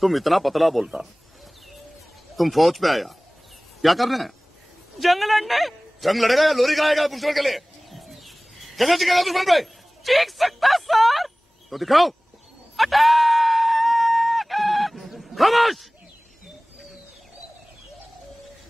तुम इतना पतला बोलता। तुम फौज पे आया। क्या कर रहे हैं? जंग लड़ने। जंग लड़ेगा या लोरी गाएगा दुश्मन के लिए? कैसे चिकेगा दुश्मन पे चीख सकता सर। तो दिखाओ। खामोश!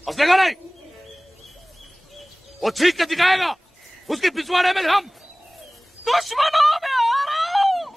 हंसने नहीं? वो चीख के दिखाएगा। उसके पिछवाड़े में हम। दुश्मनों में आ रहा हूँ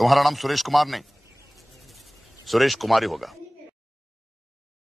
तुम्हारा नाम सुरेश कुमार नहीं। सुरेश कुमारी होगा।